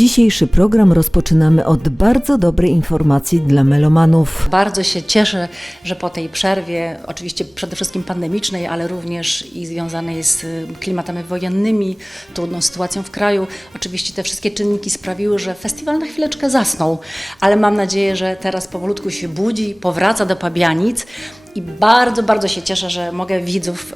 Dzisiejszy program rozpoczynamy od bardzo dobrej informacji dla melomanów. Bardzo się cieszę, że po tej przerwie, oczywiście przede wszystkim pandemicznej, ale również i związanej z y, klimatami wojennymi, trudną sytuacją w kraju, oczywiście te wszystkie czynniki sprawiły, że festiwal na chwileczkę zasnął, ale mam nadzieję, że teraz powolutku się budzi, powraca do Pabianic. I bardzo, bardzo się cieszę, że mogę widzów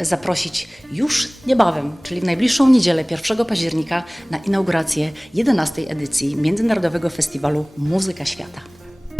zaprosić już niebawem, czyli w najbliższą niedzielę, 1 października, na inaugurację 11. edycji Międzynarodowego Festiwalu Muzyka Świata.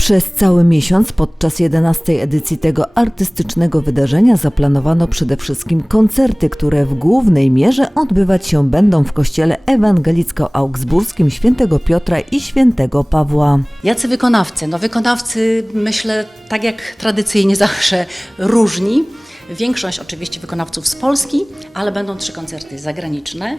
Przez cały miesiąc podczas 11 edycji tego artystycznego wydarzenia zaplanowano przede wszystkim koncerty, które w głównej mierze odbywać się będą w kościele ewangelicko-augsburskim świętego Piotra i świętego Pawła. Jacy wykonawcy? No wykonawcy, myślę, tak jak tradycyjnie zawsze, różni. Większość oczywiście wykonawców z Polski, ale będą trzy koncerty zagraniczne.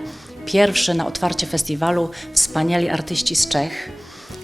Pierwszy na otwarcie festiwalu wspaniali artyści z Czech.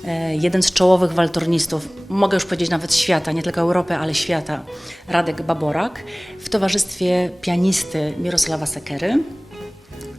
E, Jeden z czołowych waltornistów, mogę już powiedzieć nawet świata, nie tylko Europy, ale świata, Radek Baborak, w towarzystwie pianisty Mirosława Sekery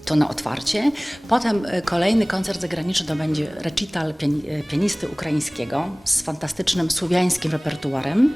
to na otwarcie. Potem e, kolejny koncert zagraniczny to będzie recital e, pianisty ukraińskiego z fantastycznym słowiańskim repertuarem.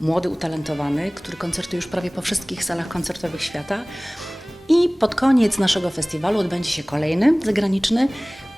Młody, utalentowany, który koncertuje już prawie po wszystkich salach koncertowych świata. I pod koniec naszego festiwalu odbędzie się kolejny zagraniczny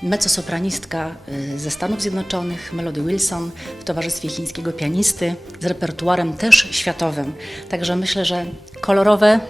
mezzosopranistka e, ze Stanów Zjednoczonych, Melody Wilson, w towarzystwie chińskiego pianisty z repertuarem też światowym. Także myślę, że kolorowe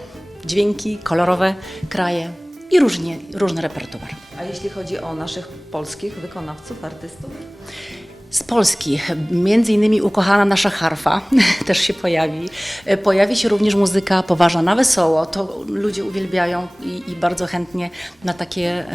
dźwięki, kolorowe kraje i różnie, różny repertuar. A jeśli chodzi o naszych polskich wykonawców, artystów? Z Polski, między innymi ukochana nasza harfa też się pojawi. Pojawi się również muzyka poważna na wesoło. To ludzie uwielbiają i, i bardzo chętnie na, takie,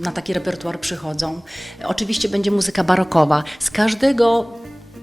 na taki repertuar przychodzą. Oczywiście będzie muzyka barokowa. Z każdego,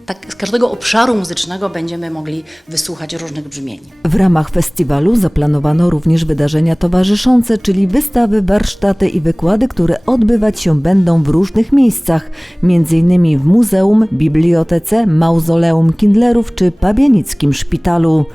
tak, z każdego obszaru muzycznego będziemy mogli wysłuchać różnych brzmień. W ramach festiwalu zaplanowano również wydarzenia towarzyszące, czyli wystawy, warsztaty i wykłady, które odbywać się będą w różnych miejscach, m.in. w muzeum, bibliotece, mauzoleum Kindlerów czy Pabianickim Szpitalu.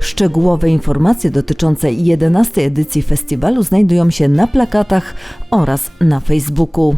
Szczegółowe informacje dotyczące 11 edycji festiwalu znajdują się na plakatach oraz na Facebooku.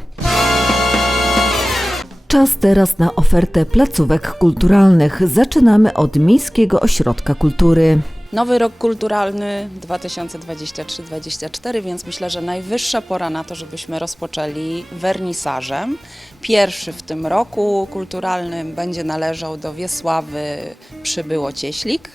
Czas teraz na ofertę placówek kulturalnych. Zaczynamy od Miejskiego Ośrodka Kultury. Nowy rok kulturalny 2023-2024, więc myślę, że najwyższa pora na to, żebyśmy rozpoczęli wernisażem. Pierwszy w tym roku kulturalnym będzie należał do Wiesławy Przybyło Cieślik,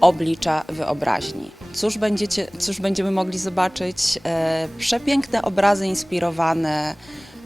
oblicza wyobraźni. Cóż, będziecie, cóż będziemy mogli zobaczyć? E, przepiękne obrazy inspirowane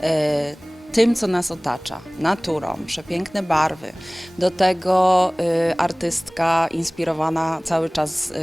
e, tym, co nas otacza, naturą, przepiękne barwy. Do tego y, artystka inspirowana cały czas y,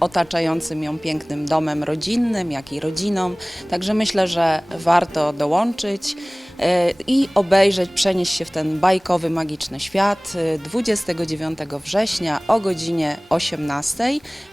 otaczającym ją pięknym domem rodzinnym, jak i rodziną. Także myślę, że warto dołączyć y, i obejrzeć, przenieść się w ten bajkowy, magiczny świat y, 29 września o godzinie 18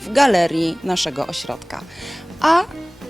w galerii naszego ośrodka. A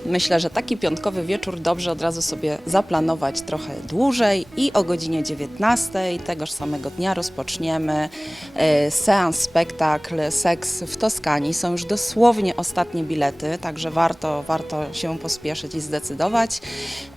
Myślę, że taki piątkowy wieczór dobrze od razu sobie zaplanować trochę dłużej i o godzinie 19 tegoż samego dnia rozpoczniemy e, seans, spektakl Seks w Toskanii. Są już dosłownie ostatnie bilety, także warto, warto się pospieszyć i zdecydować.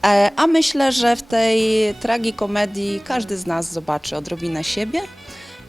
E, A myślę, że w tej tragikomedii każdy z nas zobaczy odrobinę siebie,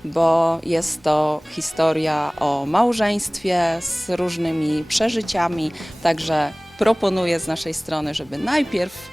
bo jest to historia o małżeństwie z różnymi przeżyciami, także proponuję z naszej strony, żeby najpierw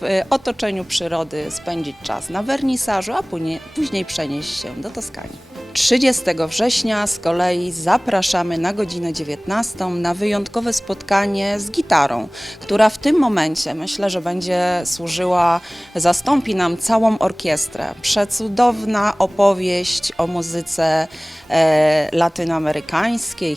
w e, otoczeniu przyrody spędzić czas na wernisażu, a później, później przenieść się do Toskanii. 30 września z kolei zapraszamy na godzinę 19 na wyjątkowe spotkanie z gitarą, która w tym momencie myślę, że będzie służyła, zastąpi nam całą orkiestrę. Przecudowna opowieść o muzyce e, latynoamerykańskiej,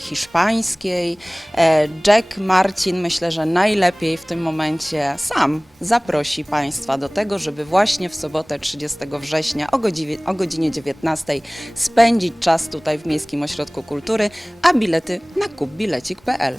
hiszpańskiej. E, Jack Marcin myślę, że najlepiej w tym momencie sam zaprosi Państwa do tego, żeby właśnie w sobotę 30 września o godzinie, o godzinie 19 spędzić czas tutaj w Miejskim Ośrodku Kultury, a bilety na kupbilecik.pl.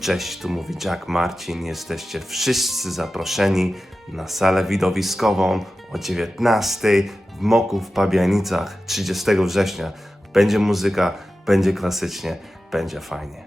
Cześć, tu mówi Jack Marcin. Jesteście wszyscy zaproszeni na salę widowiskową o 19 w Moku w Pabianicach 30 września. Będzie muzyka, będzie klasycznie, będzie fajnie.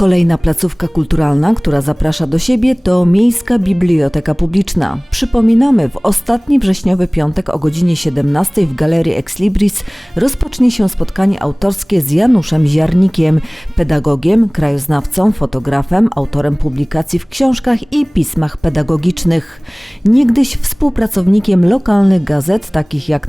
Kolejna placówka kulturalna, która zaprasza do siebie, to Miejska Biblioteka Publiczna. Przypominamy, w ostatni wrześniowy piątek o godzinie 17 w Galerii Ex Libris rozpocznie się spotkanie autorskie z Januszem Ziarnikiem, pedagogiem, krajoznawcą, fotografem, autorem publikacji w książkach i pismach pedagogicznych. Niegdyś współpracownikiem lokalnych gazet takich jak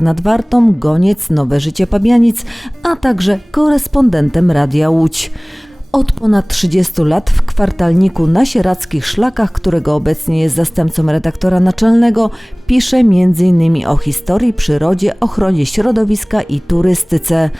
Nadwartom, Goniec, Nowe Życie Pabianic, a także korespondentem Radia Łódź. Od ponad 30 lat w kwartalniku na Sierackich Szlakach, którego obecnie jest zastępcą redaktora naczelnego, pisze m.in. o historii, przyrodzie, ochronie środowiska i turystyce.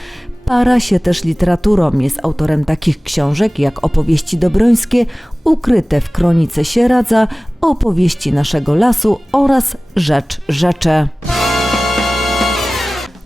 Para się też literaturą, jest autorem takich książek jak Opowieści Dobrońskie, Ukryte w Kronice Sieradza, Opowieści Naszego Lasu oraz Rzecz Rzecze.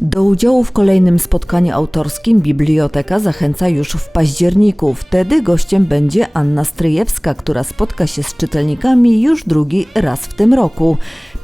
Do udziału w kolejnym spotkaniu autorskim biblioteka zachęca już w październiku. Wtedy gościem będzie Anna Stryjewska, która spotka się z czytelnikami już drugi raz w tym roku.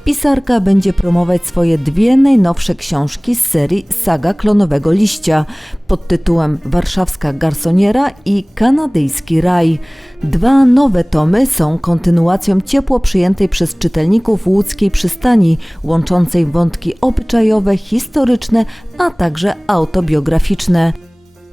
Pisarka będzie promować swoje dwie najnowsze książki z serii Saga Klonowego Liścia pod tytułem Warszawska Garsoniera i Kanadyjski Raj. Dwa nowe tomy są kontynuacją ciepło przyjętej przez czytelników łódzkiej przystani, łączącej wątki obyczajowe, historyczne, a także autobiograficzne.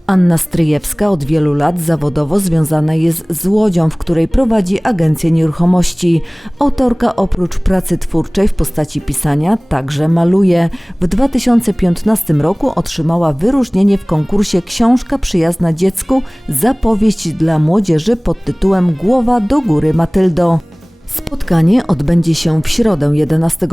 Anna Stryjewska od wielu lat zawodowo związana jest z Łodzią, w której prowadzi agencję nieruchomości. Autorka oprócz pracy twórczej w postaci pisania także maluje. W 2015 roku otrzymała wyróżnienie w konkursie Książka przyjazna dziecku za powieść dla młodzieży pod tytułem Głowa do góry Matyldo. Spotkanie odbędzie się w środę 11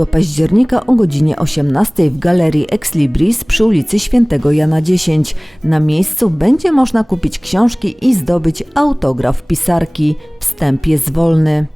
października o godzinie 18 w Galerii Ex Libris przy ulicy Świętego Jana 10. Na miejscu będzie można kupić książki i zdobyć autograf pisarki. Wstęp jest wolny.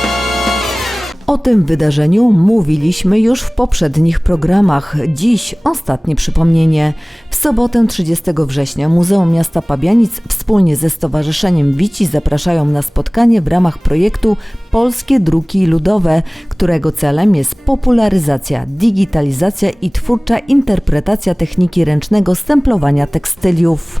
O tym wydarzeniu mówiliśmy już w poprzednich programach. Dziś ostatnie przypomnienie. W sobotę 30 września Muzeum Miasta Pabianic wspólnie ze Stowarzyszeniem Wici zapraszają na spotkanie w ramach projektu Polskie Druki Ludowe, którego celem jest popularyzacja, digitalizacja i twórcza interpretacja techniki ręcznego stemplowania tekstyliów.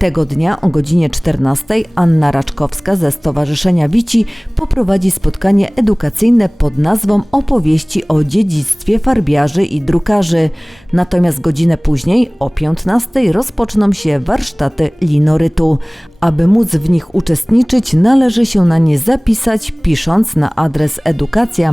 Tego dnia o godzinie 14 Anna Raczkowska ze Stowarzyszenia Wici poprowadzi spotkanie edukacyjne pod nazwą Opowieści o dziedzictwie farbiarzy i drukarzy. Natomiast godzinę później o 15 rozpoczną się warsztaty linorytu. Aby móc w nich uczestniczyć, należy się na nie zapisać pisząc na adres edukacja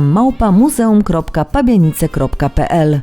małpamuzeum.pabianice.pl.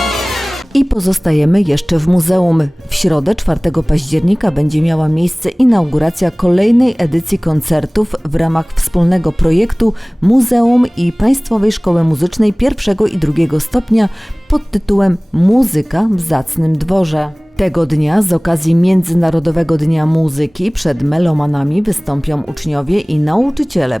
I pozostajemy jeszcze w muzeum. W środę 4 października będzie miała miejsce inauguracja kolejnej edycji koncertów w ramach wspólnego projektu Muzeum i Państwowej Szkoły Muzycznej pierwszego i drugiego stopnia pod tytułem Muzyka w zacnym dworze. Tego dnia z okazji Międzynarodowego Dnia Muzyki przed melomanami wystąpią uczniowie i nauczyciele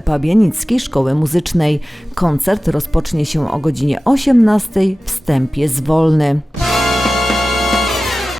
Pabienickiej Szkoły Muzycznej. Koncert rozpocznie się o godzinie 18. Wstęp jest wolny.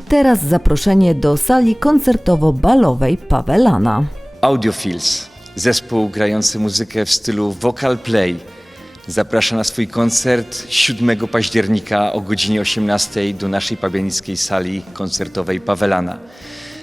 Teraz zaproszenie do sali koncertowo-balowej Pawelana. Audiophils, zespół grający muzykę w stylu vocal play, zaprasza na swój koncert 7 października o godzinie 18 do naszej pabianickiej sali koncertowej Pawelana.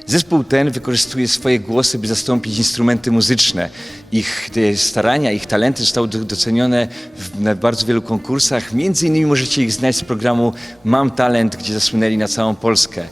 Zespół ten wykorzystuje swoje głosy, by zastąpić instrumenty muzyczne. Ich starania, ich talenty zostały do- docenione w, na bardzo wielu konkursach. Między innymi możecie ich znać z programu Mam Talent, gdzie zasłynęli na całą Polskę.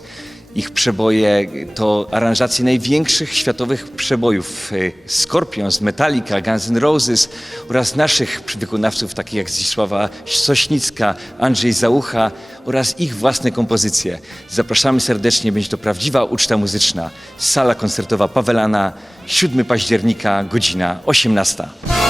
Ich przeboje to aranżacje największych światowych przebojów e, Scorpions, Metallica, Guns N' Roses oraz naszych wykonawców takich jak Zdzisława Sośnicka, Andrzej Załucha oraz ich własne kompozycje. Zapraszamy serdecznie, będzie to prawdziwa uczta muzyczna. Sala koncertowa Pawelana, 7 października, godzina 18.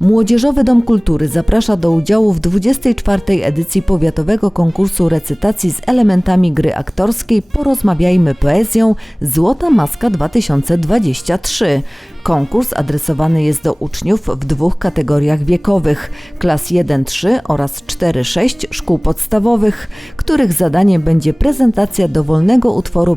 Młodzieżowy Dom Kultury zaprasza do udziału w 24. edycji powiatowego konkursu recytacji z elementami gry aktorskiej Porozmawiajmy poezją Złota Maska 2023. Konkurs adresowany jest do uczniów w dwóch kategoriach wiekowych: klas 1-3 oraz 4-6 szkół podstawowych, których zadaniem będzie prezentacja dowolnego utworu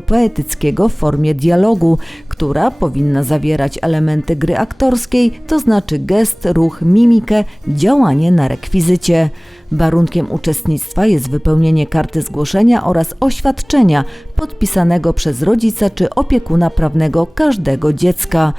poetyckiego w formie dialogu, która powinna zawierać elementy gry aktorskiej, to znaczy gest, ruch, mimikę, działanie na rekwizycie. Warunkiem uczestnictwa jest wypełnienie karty zgłoszenia oraz oświadczenia podpisanego przez rodzica czy opiekuna prawnego każdego dziecka.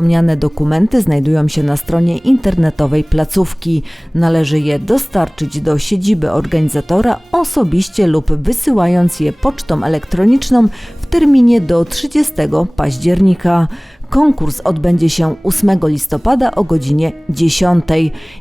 Wspomniane dokumenty znajdują się na stronie internetowej placówki. Należy je dostarczyć do siedziby organizatora osobiście lub wysyłając je pocztą elektroniczną w terminie do 30 października. Konkurs odbędzie się 8 listopada o godzinie 10.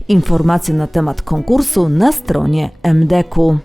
Informacje na temat konkursu na stronie MDK-u.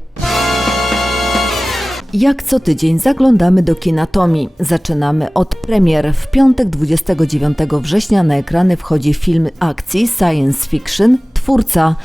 Jak co tydzień zaglądamy do Kinatomi. Zaczynamy od premier. W piątek 29 września na ekrany wchodzi film akcji science fiction Twórca.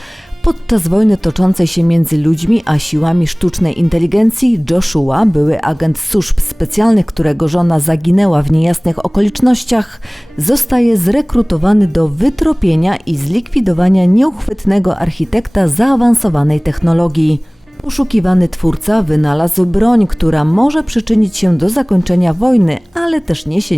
Podczas wojny toczącej się między ludźmi a siłami sztucznej inteligencji Joshua, były agent służb specjalnych, którego żona zaginęła w niejasnych okolicznościach, zostaje zrekrutowany do wytropienia i zlikwidowania nieuchwytnego architekta zaawansowanej technologii. Poszukiwany twórca wynalazł broń, która może przyczynić się do zakończenia wojny, ale też niesie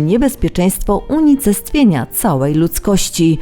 niebezpieczeństwo unicestwienia całej ludzkości.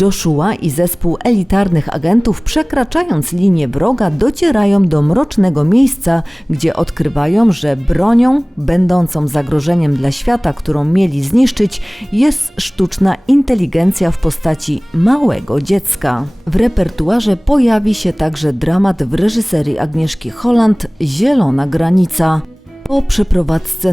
Joshua i zespół elitarnych agentów, przekraczając linię wroga, docierają do mrocznego miejsca, gdzie odkrywają, że bronią będącą zagrożeniem dla świata, którą mieli zniszczyć, jest sztuczna inteligencja w postaci małego dziecka. W repertuarze pojawi się także dramat w reżyserii Agnieszki Holland Zielona granica. Po przeprowadzce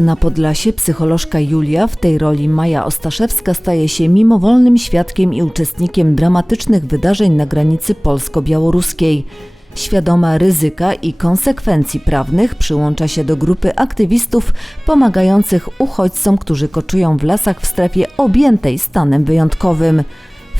na Podlasie psycholożka Julia, w tej roli Maja Ostaszewska, staje się mimowolnym świadkiem i uczestnikiem dramatycznych wydarzeń na granicy polsko-białoruskiej. Świadoma ryzyka i konsekwencji prawnych przyłącza się do grupy aktywistów pomagających uchodźcom, którzy koczują w lasach w strefie objętej stanem wyjątkowym.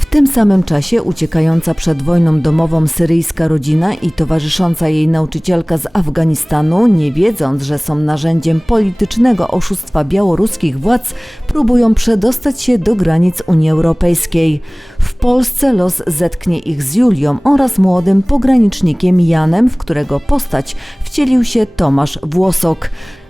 W tym samym czasie uciekająca przed wojną domową syryjska rodzina i towarzysząca jej nauczycielka z Afganistanu, nie wiedząc, że są narzędziem politycznego oszustwa białoruskich władz, próbują przedostać się do granic Unii Europejskiej. W Polsce los zetknie ich z Julią oraz młodym pogranicznikiem Janem, w którego postać wcielił się Tomasz Włosok.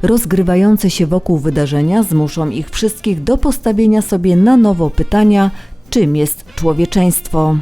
Rozgrywające się wokół wydarzenia zmuszą ich wszystkich do postawienia sobie na nowo pytania, czym jest człowieczeństwo.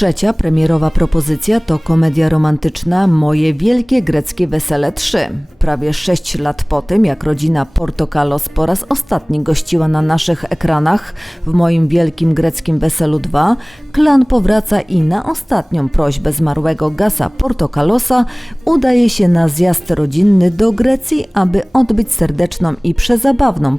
Trzecia premierowa propozycja to komedia romantyczna Moje Wielkie Greckie Wesele 3. Prawie 6 lat po tym, jak rodzina Portokalos po raz ostatni gościła na naszych ekranach w Moim Wielkim Greckim Weselu 2, klan powraca i na ostatnią prośbę zmarłego Gasa Portokalosa udaje się na zjazd rodzinny do Grecji, aby odbyć serdeczną i przezabawną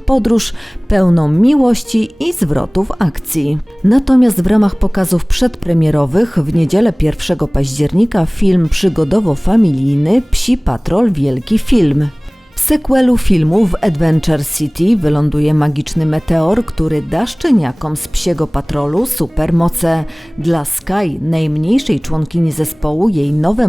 podróż pełną miłości i zwrotów akcji. Natomiast w ramach pokazów przedpremierowych w niedzielę 1 października film przygodowo-familijny Psi Patrol Wielki Film. W sequelu filmu w Adventure City wyląduje magiczny meteor, który da szczeniakom z psiego patrolu supermoce. Dla Sky, najmniejszej członkini zespołu, jej nowe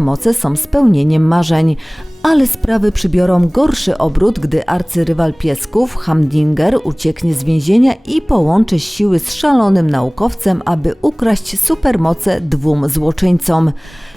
moce są spełnieniem marzeń. Ale sprawy przybiorą gorszy obrót, gdy arcyrywal piesków, Hamdinger, ucieknie z więzienia i połączy siły z szalonym naukowcem, aby ukraść supermoce dwóm złoczyńcom.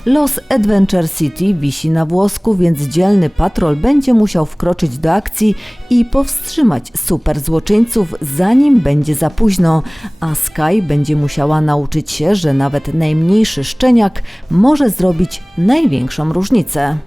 Los Adventure City wisi na włosku, więc dzielny patrol będzie musiał wkroczyć do akcji i powstrzymać super złoczyńców, zanim będzie za późno, a Sky będzie musiała nauczyć się, że nawet najmniejszy szczeniak może zrobić największą różnicę.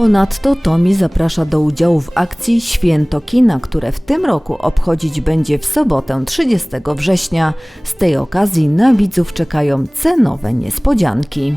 Ponadto Tomi zaprasza do udziału w akcji Święto Kina, które w tym roku obchodzić będzie w sobotę 30 września. Z tej okazji na widzów czekają cenowe niespodzianki.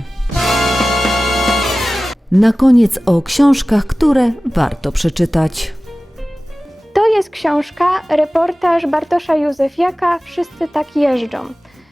Na koniec o książkach, które warto przeczytać. To jest książka, reportaż Bartosza Józefiaka Wszyscy tak jeżdżą.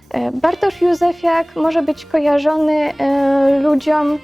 E, Bartosz Józefiak może być kojarzony e, ludziom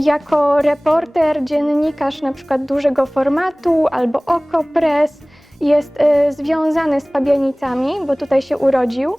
jako reporter, dziennikarz na przykład dużego formatu albo Okopres. Jest e, związany z Pabianicami, bo tutaj się urodził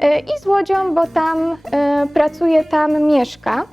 e, i z Łodzią, bo tam e, pracuje, tam mieszka.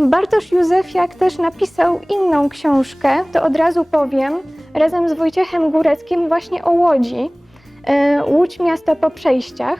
Bartosz Józefiak też napisał inną książkę, to od razu powiem, razem z Wojciechem Góreckim właśnie o Łodzi. E, Łódź miasta po przejściach.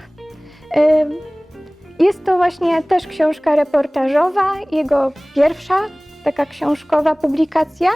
Jest to właśnie też książka reportażowa, jego pierwsza taka książkowa publikacja,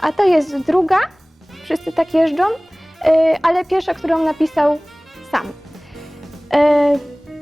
a to jest druga, wszyscy tak jeżdżą, e, ale pierwsza, którą napisał sam. E,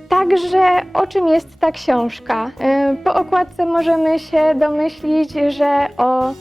Także o czym jest ta książka? E, Po okładce możemy się domyślić, że o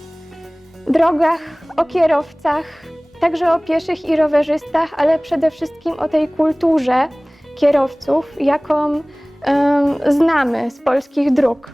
drogach, o kierowcach, także o pieszych i rowerzystach, ale przede wszystkim o tej kulturze kierowców, jaką znamy z polskich dróg.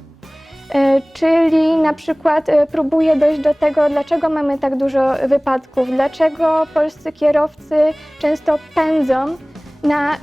E, Czyli na przykład e, próbuje dojść do tego, dlaczego mamy tak dużo wypadków, dlaczego polscy kierowcy często pędzą na e,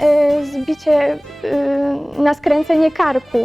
zbicie, na skręcenie karku.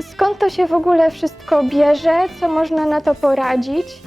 Skąd to się w ogóle wszystko bierze, co można na to poradzić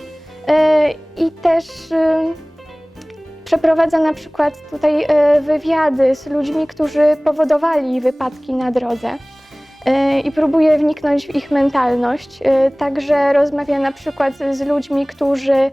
i też przeprowadza na przykład tutaj e, wywiady z ludźmi, którzy powodowali wypadki na drodze e, i próbuje wniknąć w ich mentalność. E, Także rozmawia na przykład z ludźmi, którzy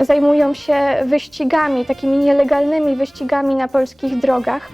zajmują się wyścigami, takimi nielegalnymi wyścigami na polskich drogach.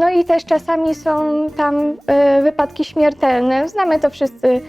No i też czasami są tam wypadki śmiertelne. Znamy to wszyscy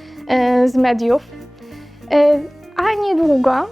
z mediów. A niedługo,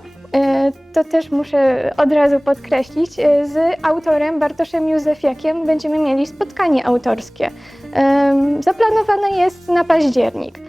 to też muszę od razu podkreślić, e, z autorem Bartoszem Józefiakiem będziemy mieli spotkanie autorskie. Em, Zaplanowane jest na październik.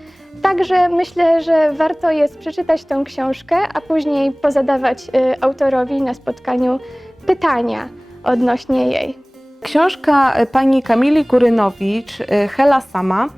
Także myślę, że warto jest przeczytać tę książkę, a później pozadawać e, autorowi na spotkaniu pytania odnośnie jej. Książka e, pani Kamili Kurynowicz, e, Hela Sama,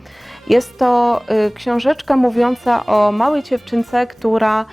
jest to e, książeczka mówiąca o małej dziewczynce, która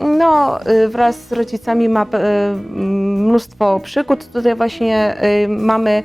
no, e, wraz z rodzicami ma e, mnóstwo przygód. Tutaj właśnie e, mamy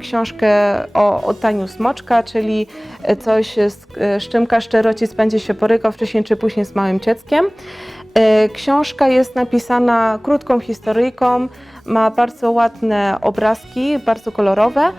książkę o oddaniu smoczka, czyli coś, z, z czym każdy rodzic będzie się borykał wcześniej czy później z małym dzieckiem. Książka jest napisana krótką historyjką, ma bardzo ładne obrazki, bardzo kolorowe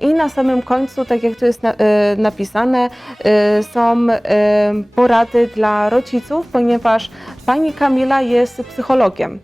i na samym końcu, tak jak tu jest e, napisane, e, są e, porady dla rodziców, ponieważ pani Kamila jest psychologiem.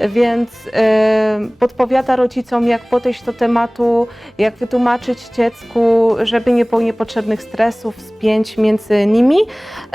Więc e, podpowiada rodzicom, jak podejść do tematu, jak wytłumaczyć dziecku, żeby nie było niepotrzebnych stresów, spięć między nimi,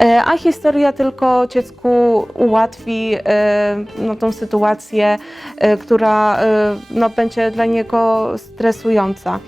e, a historia tylko dziecku ułatwi e, no, tą sytuację, e, która no, będzie dla niego stresująca.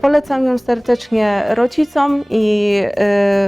Polecam ją serdecznie rodzicom i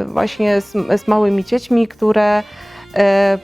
właśnie z, z małymi dziećmi, które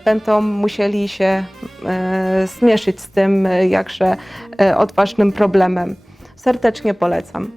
będą musieli się e, zmierzyć z tym e, jakże e, odważnym problemem. Serdecznie polecam.